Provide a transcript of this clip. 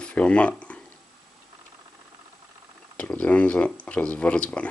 филма Труден за развързване.